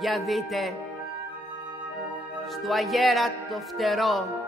Για δείτε, στο αγέρατο φτερό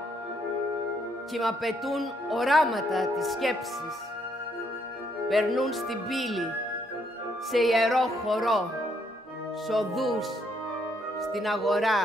πετούν οράματα της σκέψης. Περνούν στην πύλη, σε ιερό χορό, σοδούς, στην αγορά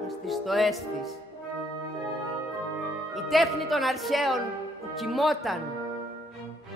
και στις στοές της. Η τέχνη των αρχαίων που κοιμόταν,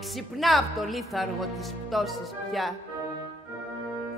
ξυπνά από το λίθαργο της πτώσης πια.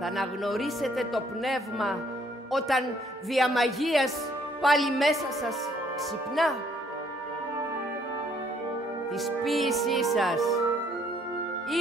Θα αναγνωρίσετε το πνεύμα όταν διαμαγείας πάλι μέσα σας ξυπνά. Της ποίησής σας,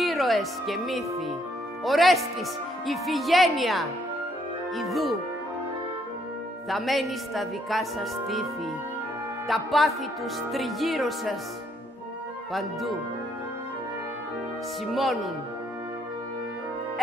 ήρωες και μύθοι, Ορέστης, Ιφηγένεια, Ιδού, θα μένει στα δικά σας στήθη, τα πάθη τους τριγύρω σας, παντού. Σημώνουν,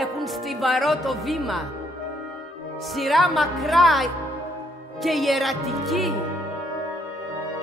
έχουν στιβαρό το βήμα, σειρά μακρά και ιερατική.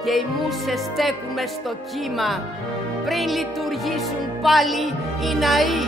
Και οι μουσες στέκουμε στο κύμα. Πριν λειτουργήσουν πάλι οι ναοί.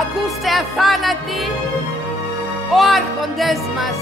Ακούστε αθάνατοι, ο άρχοντες μας,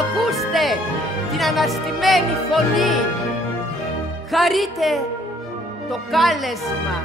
ακούστε την αναστημένη φωνή. Χαρείτε το κάλεσμα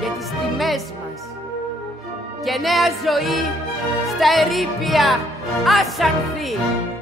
για τις τιμές μας και νέα ζωή στα ερήπια άσανθη.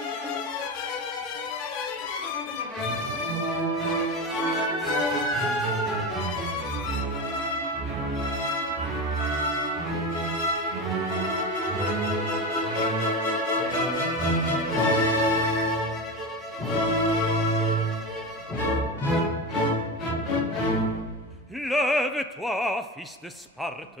fils de Sparte.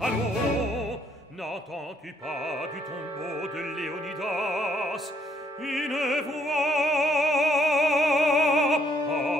Allons, n'entends-tu pas du tombeau de Léonidas une voix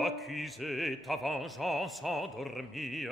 accusait ta vengeance endormie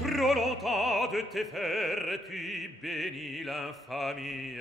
Trop longtemps de tes fers, tu bénis l'infamie.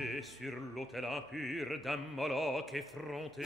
Et sur l'autel impur d'un Moloch effronté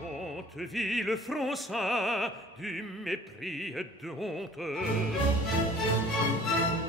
On te vit le front saint du mépris et de honte.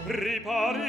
Réparé,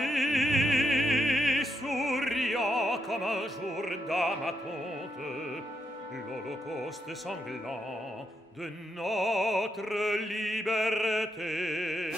souriant comme un jour d'amatonte L'holocauste sanglant de notre liberté.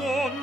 Madonna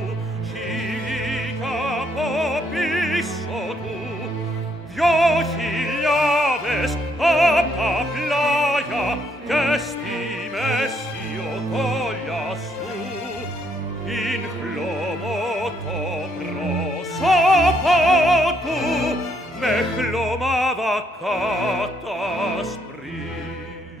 fatta spri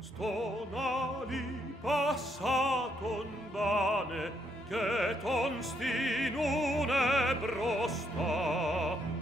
stonali passato in vane che tonsti in une brosta.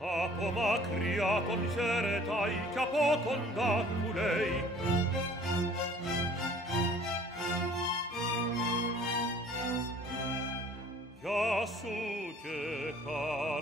Apo macria concertai capo condatulei Yasuke ka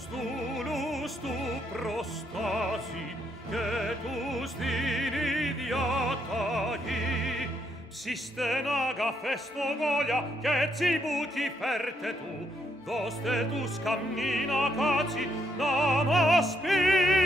Lus tu, lus tu prostasi, cetus dini diatagi. Psistenaga festo goia, che cibuti perte tu, doste tu scammina caci, namas pit.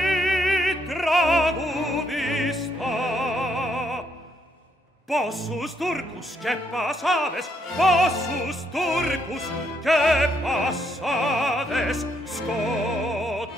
Possus turcus che passades, possus turcus che passades, scotose.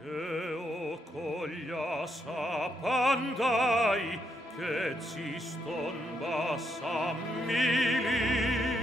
Che ocoglias apandai, che ciston basam milis,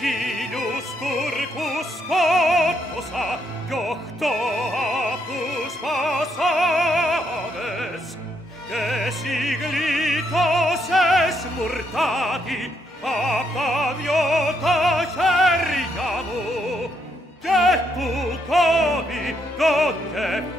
Cilius curcus corpusa, iocto apus passaves, desiglitos es murtati, Aptavio taceriamu, Depucovi, doce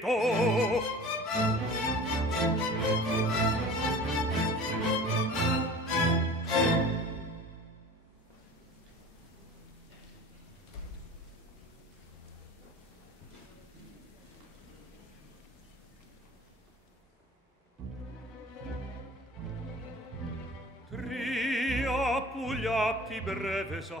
presa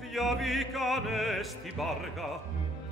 via vica nesti barga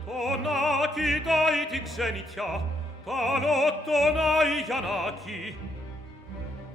tonaki dai ti xenitia talottonai janaki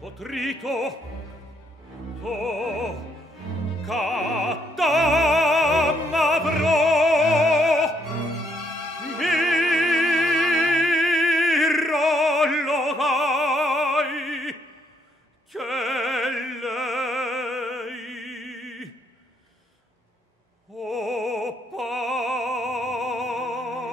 to trito to katamavro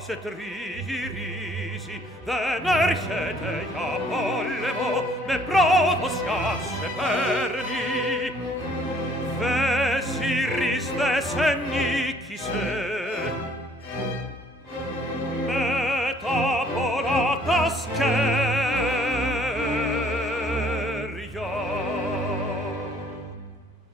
lasset risi, venercete ia pollemo, me protos iasse perni. Vesiris desennicis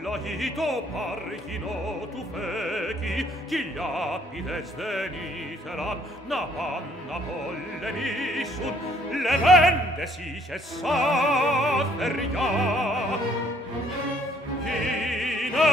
l'aito parchino tu fechi chi gli apides desdeniteran na panna pollemi sun le vende si cessa chi ne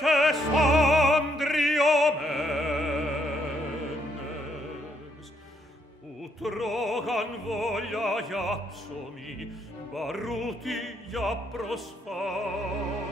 che sandrio menes utrogan voglia iapsomi baruti ja prospari.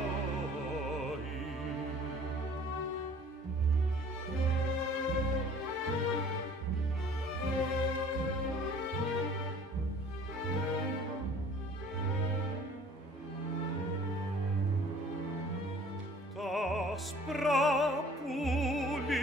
sprapuli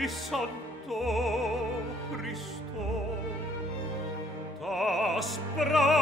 santo Christo tas spra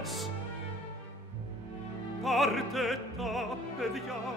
pes parte tappe via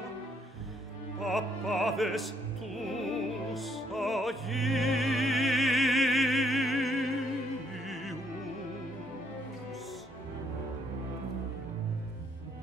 pappades tus agius.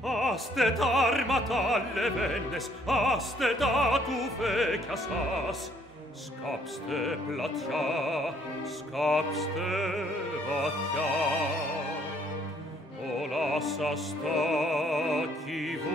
Astet armata levennes da atu fecias as. Scapste platia scapste vatia lassa sta chivuria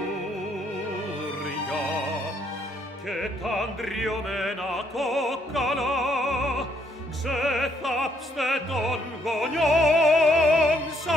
che tandriomena coccala se thapste don gonionsas.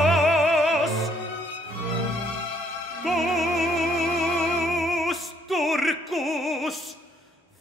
Dus turcus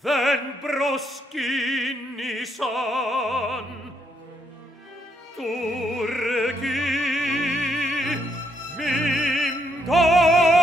ven broschinisan turcis victoria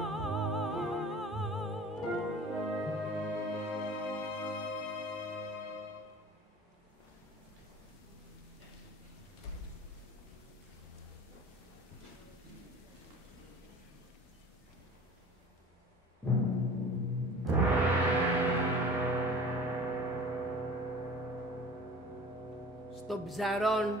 στον ψαρόν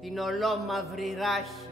την ολόμαυρη ράχη.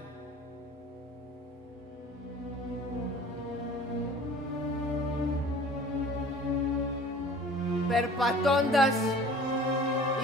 Περπατώντας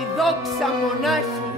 η δόξα μονάχη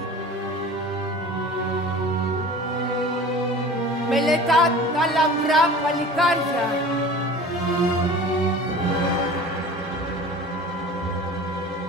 μελετά τα λαμπρά παλικάρια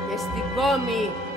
και στην κόμη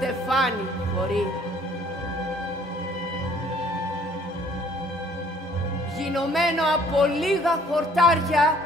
Στεφάνι χωρί. Γινωμένο από λίγα χορτάρια